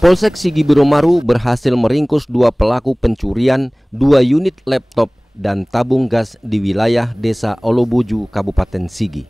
Polsek Sigi Biromaru berhasil meringkus dua pelaku pencurian dua unit laptop dan tabung gas di wilayah Desa Olobuju, Kabupaten Sigi.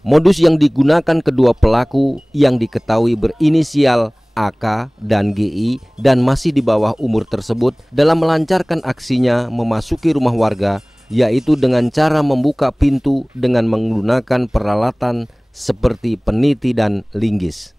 Modus yang digunakan kedua pelaku yang diketahui berinisial AK dan GI dan masih di bawah umur tersebut dalam melancarkan aksinya memasuki rumah warga yaitu dengan cara membuka pintu dengan menggunakan peralatan seperti peniti dan linggis.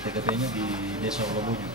TKP-nya di Desa Oloboju.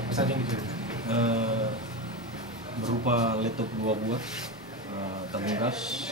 Apa saja yang dicuri? Eh, berupa laptop dua buah, eh, tabung gas.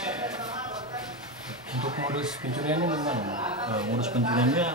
Untuk modus pencuriannya bagaimana? Eh, modus pencuriannya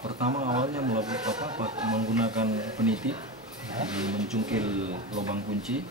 pertama awalnya melakukan apa, apa menggunakan peniti mencungkil lubang kunci.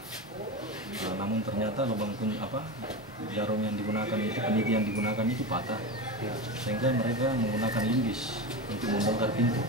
Eh, namun ternyata lubang kunci apa jarum yang digunakan itu peniti yang digunakan itu patah sehingga mereka menggunakan linggis untuk membongkar pintu.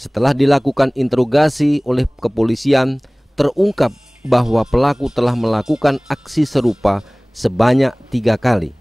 Setelah dilakukan interogasi oleh kepolisian, terungkap bahwa pelaku telah melakukan aksi serupa sebanyak tiga kali.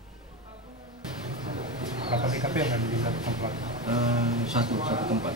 TKP yang ada dilakukan pelaku? Eh, satu satu tempat.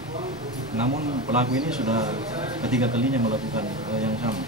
Namun pelaku ini sudah ketiga kalinya melakukan eh, yang sama.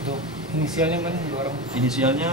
Untuk inisialnya kan dua orang. Inisialnya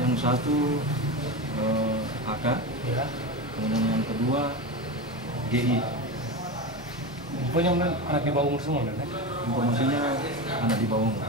yang satu eh, AK, Ya. kemudian yang kedua GI. Kan anak di bawah umur semua kan? ya? Informasinya anak di bawah umur.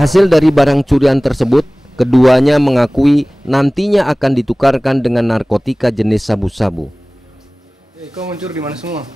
Hasil dari barang curian tersebut, keduanya mengakui nantinya akan ditukarkan dengan narkotika jenis sabu-sabu. Eh, kau mencuri di mana semua?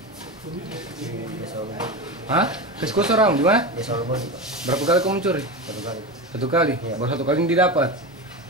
Hah? Kesko seorang di mana? Ya pak, Berapa kali kau mencuri? satu kali. Satu kali. Iya. Baru satu kali ini didapat.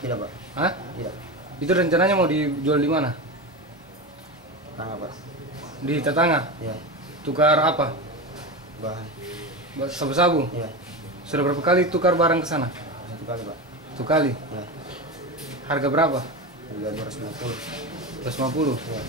Tidak pak, Hah? tidak. Itu rencananya mau dijual di mana? Tangga pak. Di tetangga. Ya, Tukar apa? bahan. Ba- Sabu-sabu. Ya, Sudah berapa kali tukar barang ke sana? satu kali pak. Satu kali. Ya, Harga berapa? harga 250. 250. Ya,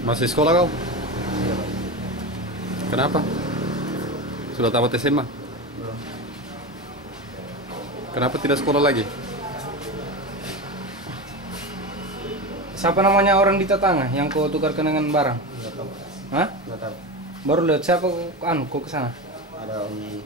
Masih sekolah kau? iya pak. Kenapa? Sudah tamat SMA? Belum. Kenapa tidak sekolah lagi? Siapa namanya orang di tetangga yang kau tukarkan dengan barang? Nggak tahu. Hah? Nggak tahu. Baru lihat siapa anu kau ke sana? Ada om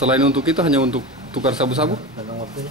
Selain untuk itu hanya untuk tukar sabu-sabu? Waktu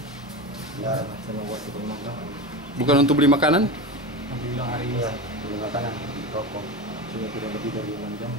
bermakan. Bukan untuk beli makanan? Iya, beli makanan, rokok. Sudah tidak lebih dari 6 jam,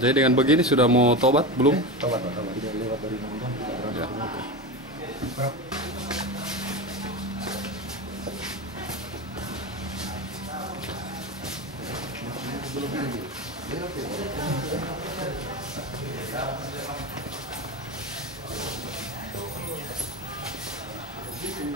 Jadi dengan begini sudah mau tobat belum? Tobat pak, tobat. tidak lewat dari 6 jam, Ya. bermotor.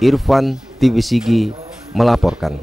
Irfan TV Sigi melaporkan.